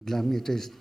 Dla mnie to jest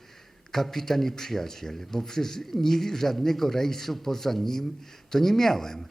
kapitan i przyjaciel, bo przez ni- żadnego rejsu poza nim to nie miałem.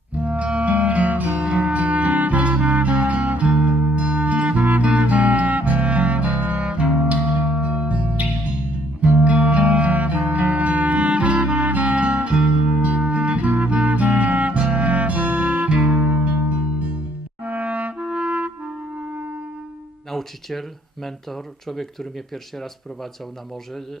Nauczyciel, mentor, człowiek, który mnie pierwszy raz wprowadzał na morze, yy,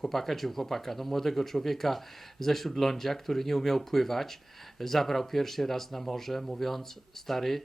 chłopaka czy chłopaka, no młodego człowieka ze Śródlądzia, który nie umiał pływać, zabrał pierwszy raz na morze, mówiąc, stary,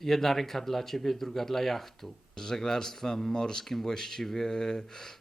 jedna ręka dla ciebie, druga dla jachtu. Żeglarstwem morskim właściwie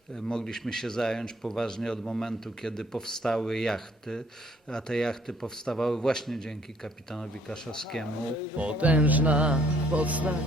e, mogliśmy się zająć poważnie od momentu, kiedy powstały jachty, a te jachty powstawały właśnie dzięki kapitanowi Kaszowskiemu. Potężna postać,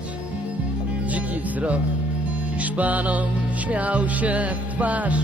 dziki wzrok. Hiszpanom śmiał się w twarz.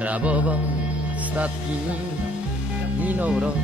Rabował statki nim Minął rok.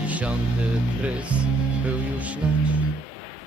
Dziesiąty prys był już nasz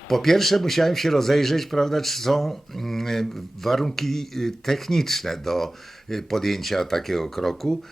Po pierwsze musiałem się rozejrzeć, prawda, czy są mm, warunki y, techniczne do y, podjęcia takiego kroku,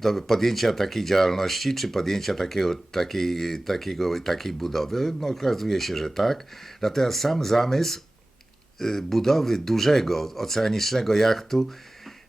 do podjęcia takiej działalności, czy podjęcia takiego, takiej, takiego, takiej budowy. No, okazuje się, że tak. Natomiast sam zamysł y, budowy dużego oceanicznego jachtu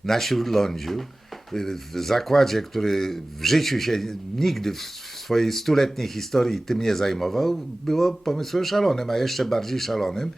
na Śródlądziu, y, w zakładzie, który w życiu się nigdy w swojej stuletniej historii tym nie zajmował, było pomysłem szalonym, a jeszcze bardziej szalonym,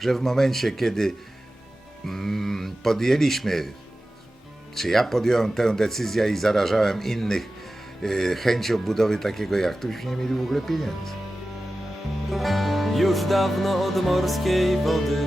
że w momencie, kiedy mm, podjęliśmy, czy ja podjąłem tę decyzję i zarażałem innych y, chęcią budowy takiego jachtu, byśmy nie mieli w ogóle pieniędzy. Już dawno od morskiej wody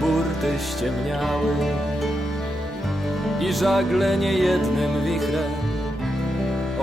burty ściemniały i żagle niejednym wichrem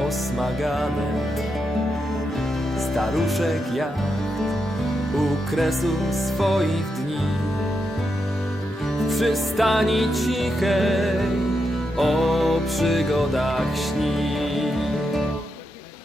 osmagane. Staruszek jacht u kresu swoich dni w przystani cichej o przygodach śni.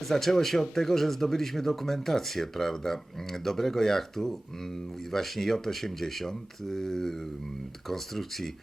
Zaczęło się od tego, że zdobyliśmy dokumentację, prawda, dobrego jachtu, mm, właśnie J-80, y, konstrukcji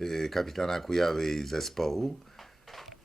y, kapitana Kujawy i zespołu.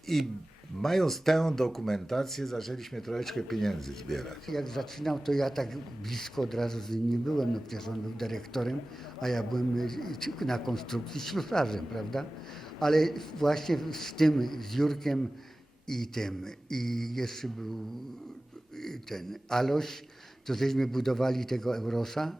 I mając tę dokumentację, zaczęliśmy troszeczkę pieniędzy zbierać. Jak zaczynał, to ja tak blisko od razu z nim nie byłem, no przecież on był dyrektorem, a ja byłem y, na konstrukcji ślusarzem, prawda? Ale właśnie z tym, z Jurkiem i tym, i jeszcze był ten Aloś, to żeśmy budowali tego Eurosa,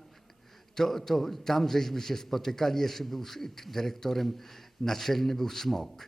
to, to tam żeśmy się spotykali, jeszcze był dyrektorem naczelny był Smok,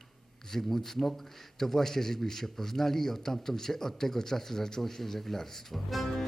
Zygmunt Smok, to właśnie żeśmy się poznali i od, tamtąd się, od tego czasu zaczęło się żeglarstwo.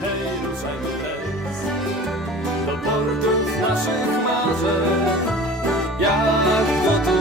Hej, ruszajmy teraz do portów naszych marzeń. Jak gotów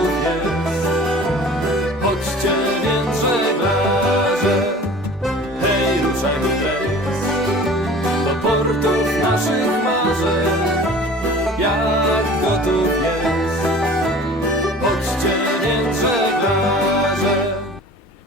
naszych marzeń. Jak gotów jest, chodźcie żeglarze.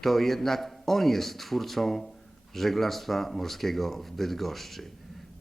to jednak on jest twórcą żeglarstwa morskiego w Bydgoszczy.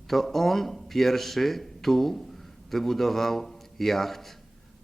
To on pierwszy tu wybudował jacht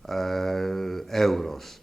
e, Euros.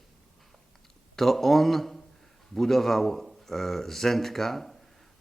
To on budował e, Zętka,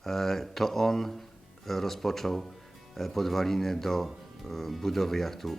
e, to on rozpoczął podwaliny do e, budowy jachtu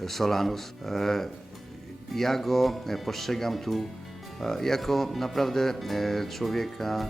e, Solanus. E, ja go e, postrzegam tu e, jako naprawdę e, człowieka,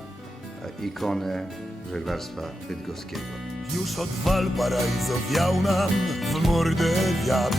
e, ikonę żeglarstwa bydgoskiego. Już od Valparaiso wiał nam w mordę wiatr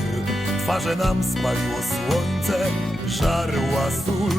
Twarze nam spaliło słońce, żarła sól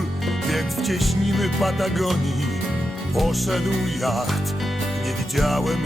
Więc w cieśniny Patagonii poszedł jacht Nie widziałem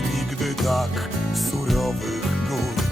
nigdy tak surowych gór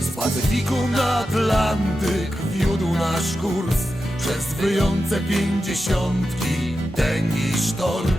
Z Pacyfiku na Atlantyk wiódł nasz kurs Przez wyjące pięćdziesiątki, tęgi sztorm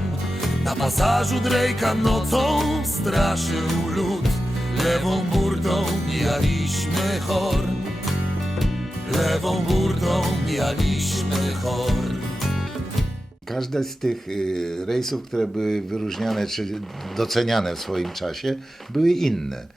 na pasażu Drake'a nocą straszył lód Lewą burtą mijaliśmy horn. Lewą burtą mijaliśmy horn. Każde z tych y, rejsów, które były wyróżniane czy doceniane w swoim czasie, były inne.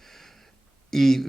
I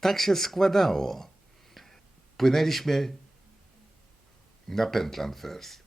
tak się składało. Płynęliśmy na Pentland First.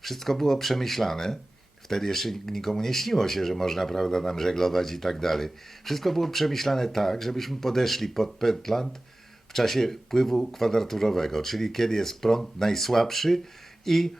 Wszystko było przemyślane. Wtedy jeszcze nikomu nie śniło się, że można, prawda, tam żeglować i tak dalej. Wszystko było przemyślane tak, żebyśmy podeszli pod Pentland w czasie pływu kwadraturowego, czyli kiedy jest prąd najsłabszy i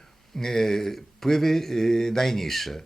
pływy e, najniższe.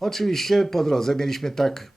Oczywiście po drodze mieliśmy tak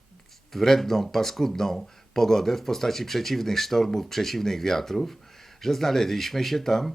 wredną, paskudną pogodę w postaci przeciwnych sztormów, przeciwnych wiatrów, że znaleźliśmy się tam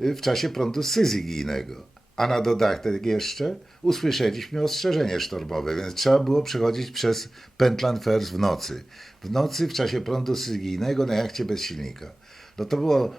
y, w czasie prądu syzyjnego. A na dodatek jeszcze usłyszeliśmy ostrzeżenie sztormowe, więc trzeba było przechodzić przez Pentland First w nocy. W nocy w czasie prądu syzyjnego na jachcie bez silnika. No to było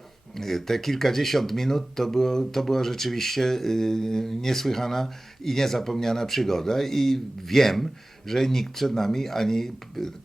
te kilkadziesiąt minut, to było, to była rzeczywiście y, niesłychana i niezapomniana przygoda i wiem, że nikt przed nami ani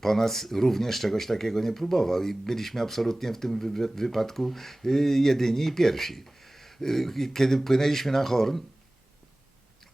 po nas również czegoś takiego nie próbował i byliśmy absolutnie w tym wy- wypadku y, jedyni i pierwsi. Y, Kiedy płynęliśmy na Horn,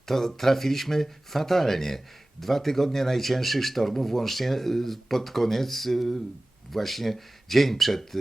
to trafiliśmy fatalnie. Dwa tygodnie najcięższych sztormów, łącznie pod koniec, właśnie dzień przed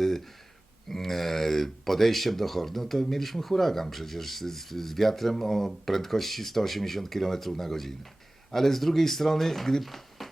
podejściem do Hornu, to mieliśmy huragan przecież z, z wiatrem o prędkości 180 km na godzinę. Ale z drugiej strony, gdy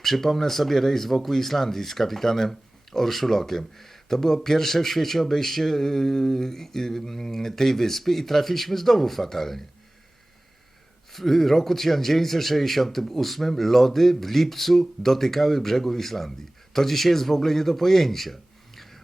przypomnę sobie rejs wokół Islandii z kapitanem Orszulokiem, to było pierwsze w świecie obejście y, y, tej wyspy i trafiliśmy znowu fatalnie. W roku 1968 lody w lipcu dotykały brzegów Islandii. To dzisiaj jest w ogóle nie do pojęcia.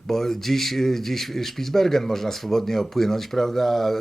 Bo dziś, y, dziś Spitsbergen można swobodnie opłynąć, prawda?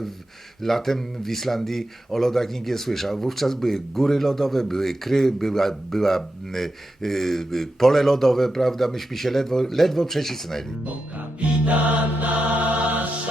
Latem w Islandii o lodach nikt nie słyszał. Wówczas były góry lodowe, były kry, była, była y, y, pole lodowe, prawda? Myśmy się ledwo, ledwo przecisnęli. Kapitan nasz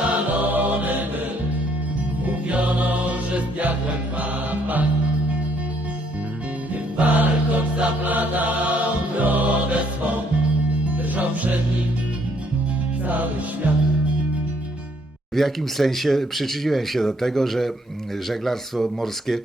W jakim sensie przyczyniłem się do tego, że żeglarstwo morskie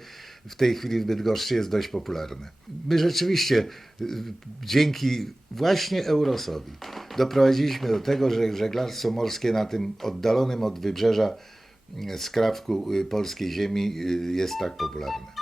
w tej chwili w Bydgoszczy jest dość popularne. My rzeczywiście dzięki właśnie Eurosowi doprowadziliśmy do tego, że żeglarstwo morskie na tym oddalonym od wybrzeża skrawku polskiej ziemi jest tak popularne.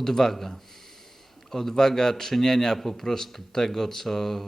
Odwaga. Odwaga czynienia po prostu tego, co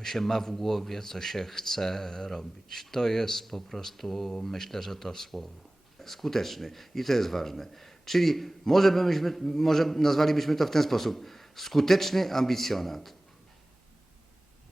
e, się ma w głowie, co się chce robić. To jest po prostu, myślę, że to słowo. skuteczny i to jest ważne. Czyli może, byśmy, może nazwalibyśmy to w ten sposób. Skuteczny ambicjonat.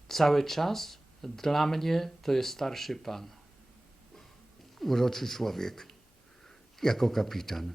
Cały czas dla mnie to jest starszy pan. Uroczy człowiek, jako kapitan.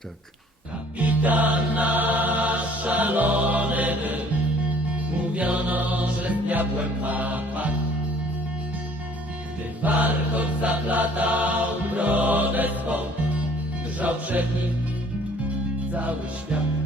Tak. Kapitan nasz szalony był, mówiono, że z diabłem ma pakt. Gdy warkot zaplatał brodę swą, drżał przed nim cały świat.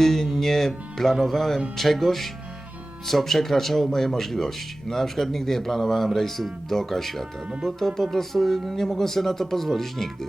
Nigdy nie planowałem czegoś, co przekraczało moje możliwości. No, na przykład nigdy nie planowałem rejsów dookoła świata, no bo to po prostu nie mogłem sobie na to pozwolić nigdy.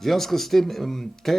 W związku z tym mm, te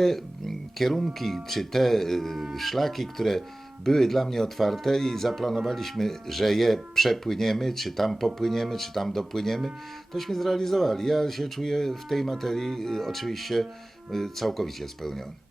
kierunki, czy te y, szlaki, które były dla mnie otwarte i zaplanowaliśmy, że je przepłyniemy, czy tam popłyniemy, czy tam dopłyniemy, tośmy zrealizowali. Ja się czuję w tej materii y, oczywiście y, całkowicie spełniony.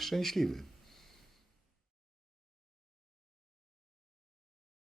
Szczęśliwy.